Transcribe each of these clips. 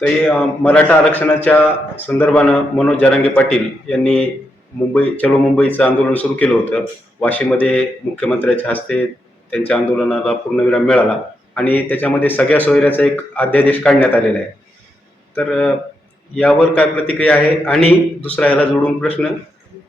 तरी मराठा आरक्षणाच्या संदर्भानं मनोज जरांगे पाटील यांनी मुंबई चलो मुंबईचं आंदोलन सुरू केलं होतं. वाशीमध्ये मुख्यमंत्र्याच्या हस्ते त्यांच्या आंदोलनाला पूर्णविराम मिळाला आणि त्याच्यामध्ये सगळ्या सोयऱ्याचा एक अध्यादेश काढण्यात आलेला आहे. तर यावर काय प्रतिक्रिया आहे? आणि दुसरा ह्याला जोडून प्रश्न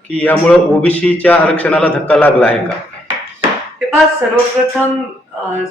की यामुळं ओबीसीच्या आरक्षणाला धक्का लागला आहे का? सर्वप्रथम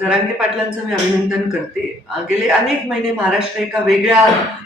जरांगे पाटलांचं मी अभिनंदन करते. गेले अनेक महिने महाराष्ट्र एका वेगळ्या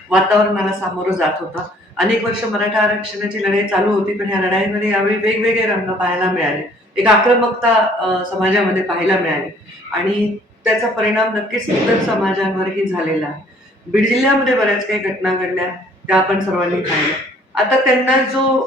वातावरणाला सामोरं जात होता. अनेक वर्ष मराठा आरक्षणाची लढाई चालू होती पण या लढाईमध्ये यावेळी वेगवेगळे रंग पाहायला मिळाले. एक आक्रमकता समाजामध्ये पाहायला मिळाली. आणि त्याचा परिणाम नक्कीच इतर समाजांवरही झालेला आहे. बीड जिल्ह्यामध्ये बऱ्याच काही घटना घडल्या त्या आपण सर्वांनी पाहिल्या. आता त्यांना जो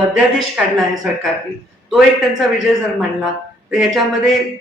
अध्यादेश काढला आहे सरकारने तो एक त्यांचा विजय जर मानला तर याच्यामध्ये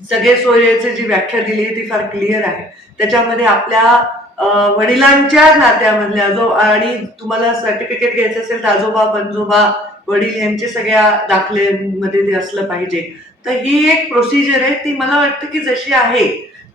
सगळे सोयीची जी व्याख्या दिली ती फार क्लिअर आहे. त्याच्यामध्ये आपल्या वडिलांच्या नात्यामधल्या जो आणि तुम्हाला सर्टिफिकेट घ्यायचं असेल तर आजोबा पंजोबा वडील यांचे सगळ्या दाखलेमध्ये ते असलं पाहिजे. तर ही एक प्रोसिजर आहे ती मला वाटतं की जशी आहे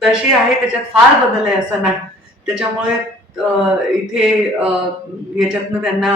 तशी आहे त्याच्यात फार बदल आहे असं नाही. त्याच्यामुळे इथे याच्यातनं त्यांना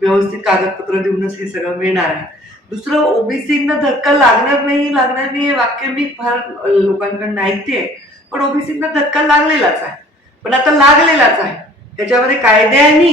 व्यवस्थित कागदपत्र देऊनच हे सगळं मिळणार आहे. दुसरं ओबीसींना धक्का लागणार नाही लागणार नाही हे वाक्य मी फार लोकांकडून ऐकते पण ओबीसींना धक्का लागलेलाच आहे. पण आता लागलेलाच आहे. त्याच्यामध्ये कायद्याने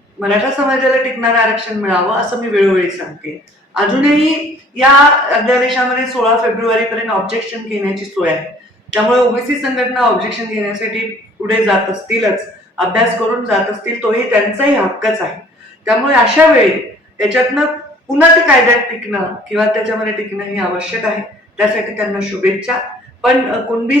मराठा समाजाला टिकणारं आरक्षण मिळावं असं मी वेळोवेळी सांगते. अजूनही या अध्यादेशामध्ये सोळा फेब्रुवारी पर्यंत ऑब्जेक्शन घेण्याची सोय आहे. त्यामुळे ओबीसी संघटना ऑब्जेक्शन घेण्यासाठी पुढे जात असतीलच. अभ्यास करून जात असतील तोही त्यांचाही हक्कच आहे. त्यामुळे अशा वेळी त्याच्यातनं पुन्हा ते कायद्यात टिकणं किंवा त्याच्यामध्ये टिकणं हे आवश्यक आहे. त्यासाठी त्यांना शुभेच्छा. पण कुणबी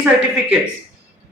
सर्टिफिकेट्स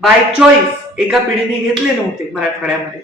बाय चॉईस एका पिढीने घेतले नव्हते मराठवाड्यामध्ये.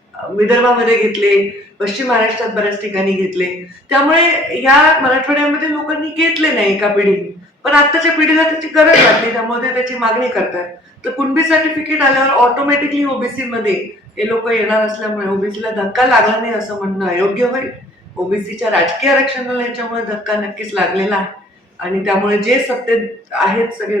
विदर्भामध्ये घेतले पश्चिम महाराष्ट्रात बऱ्याच ठिकाणी घेतले. त्यामुळे या मराठवाड्यामध्ये लोकांनी घेतले नाही एका पिढीने. पण आताच्या पिढीला त्याची गरज लागते त्यामुळे त्याची मागणी करतात. तर कुणबी सर्टिफिकेट आल्यावर ऑटोमॅटिकली ओबीसीमध्ये हे लोक येणार असल्यामुळे ओबीसीला धक्का लागला नाही असं म्हणणं अयोग्य होईल? ओबीसीच्या राजकीय आरक्षणाला याच्यामुळे धक्का नक्कीच लागलेला आहे. आणि त्यामुळे जे सत्तेत आहेत सगळे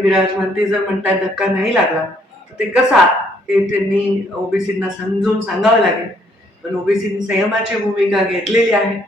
विराजमान ते जर म्हणतात धक्का नाही लागला तर ते कसा हे त्यांनी ओबीसींना समजून सांगावं लागेल. पण ओबीसीने संयमाची भूमिका घेतलेली आहे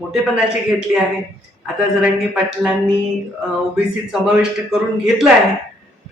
मोठेपणाची घेतली आहे. आता जरांगी पाटलांनी ओबीसी समाविष्ट करून घेतलं आहे.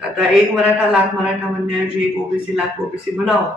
आता एक मराठा लाख मराठा म्हणण्याऐवजी एक ओबीसी लाख ओबीसी म्हणावं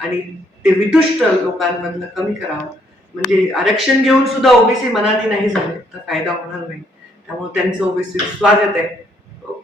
आणि ते वितुष्ट लोकांमधलं कमी करावं. म्हणजे आरक्षण घेऊन सुद्धा ओबीसी मनाने नाही झाले तर फायदा होणार नाही. त्यामुळे त्यांचं ओबीसी स्वागत आहे.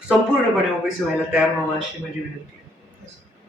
संपूर्णपणे ओबीसी व्हायला तयार व्हावं अशी माझी विनंती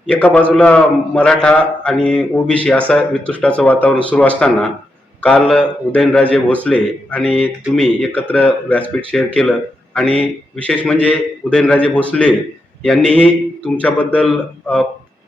एका बाजूला मराठा आणि ओबीसी असं वितुष्टाचं वातावरण सुरू असताना काल उदयनराजे भोसले आणि तुम्ही एकत्र व्यासपीठ शेअर केलं. आणि विशेष म्हणजे उदयनराजे भोसले यांनीही तुमच्याबद्दल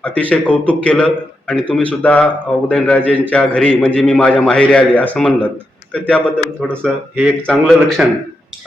अतिशय कौतुक केलं. आणि तुम्ही सुद्धा उदयनराजेंच्या घरी म्हणजे मी माझ्या माहेरी आले असं म्हणलं तर त्याबद्दल थोडस हे एक चांगलं लक्षण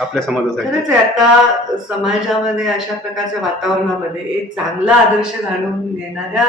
आपल्या समाजासाठी. खरंच आता समाजामध्ये अशा प्रकारच्या वातावरणामध्ये एक चांगला आदर्श घालून येणाऱ्या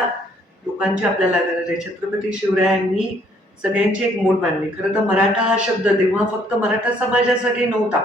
लोकांची आपल्याला गरज आहे. छत्रपती शिवरायांनी सगळ्यांची एक मोठ मांडली खरं तर मराठा हा शब्द तेव्हा फक्त मराठा समाजासाठी नव्हता.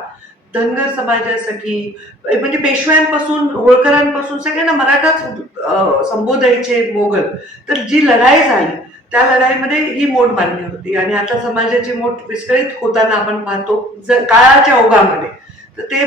धनगर समाजासाठी म्हणजे पेशव्यांपासून होळकरांपासून सगळ्यांना मराठाच संबोधायचे मोगल. तर जी लढाई झाली त्या लढाईमध्ये ही मोठ मान्य होती. आणि आता समाजाची मोठ विस्कळीत होताना आपण पाहतो जर काळाच्या ओघामध्ये. तर ते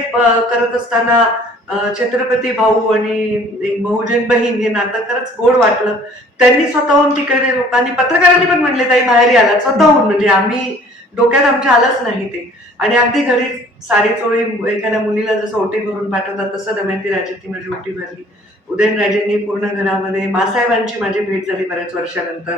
करत असताना छत्रपती भाऊ आणि एक बहुजन बहीण हे नातं खरंच गोड वाटलं. त्यांनी स्वतःहून तिकडे लोकांनी पत्रकारांनी पण म्हणले ताई बाहेर आला स्वतःहून म्हणजे आम्ही डोक्यात आमच्या आलंच नाही ते. आणि अगदी घरी सारी चोळी एखाद्या मुलीला जसं ओटी भरून पाठवतात तसं दमयंती राजेची माझी ओटी भरली. उदयनराजेंनी पूर्ण घरामध्ये मासाहेबांची माझी भेट झाली बऱ्याच वर्षानंतर.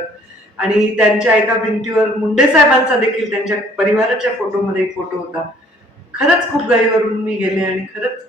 आणि त्यांच्या एका भिंतीवर मुंडे साहेबांचा देखील त्यांच्या परिवाराच्या फोटोमध्ये एक फोटो होता. खरंच खूप गाईवरून मी गेले आणि खरंच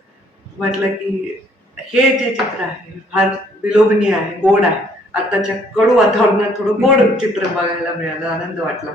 म्हटलं की हे जे चित्र आहे फार विलोभनीय आहे गोड आहे. आताच्या कडू वातावरणात थोडं गोड चित्र बघायला मिळालं आनंद वाटला.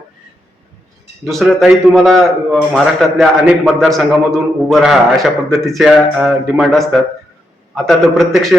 दुसरं ताई तुम्हाला महाराष्ट्रातल्या अनेक मतदारसंघामधून उभं राहा अशा पद्धतीच्या डिमांड असतात. आता तर प्रत्यक्ष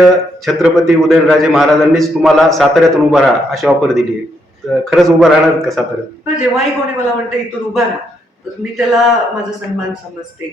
छत्रपती उदयनराजे महाराजांनीच तुम्हाला साताऱ्यातून उभं राहा अशी ऑफर दिली आहे. खरंच उभं राहणार का साताऱ्यात? जेव्हाही कोणी मला म्हणतं इथून उभा राहा. तर मी त्याला माझा सन्मान समजते.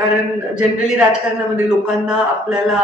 कारण जनरली राजकारणामध्ये लोकांना आपल्याला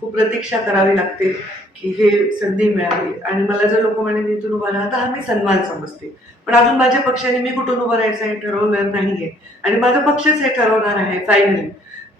खूप प्रतीक्षा करावी लागते की हे संधी मिळावी. आणि मला जर लोक म्हणे इथून उभा राहा तर हा मी सन्मान समजते. पण अजून माझ्या पक्षाने मी कुठून उभं राहायचं हे ठरवलं नाहीये. आणि माझा पक्षच हे ठरवणार आहे फायनल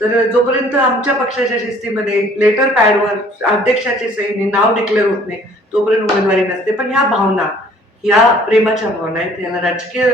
तर जोपर्यंत आमच्या पक्षाच्या शिस्तीमध्ये लेटर पॅडवर अध्यक्षाचे सहीने नाव डिक्लेअर होत नाही तोपर्यंत उमेदवारी नसते. पण ह्या भावना ह्या प्रेमाच्या भावना आहेत. याला राजकीय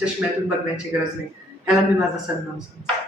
चष्म्यातून बघण्याची गरज नाही. ह्याला मी माझा सन्मान समजते.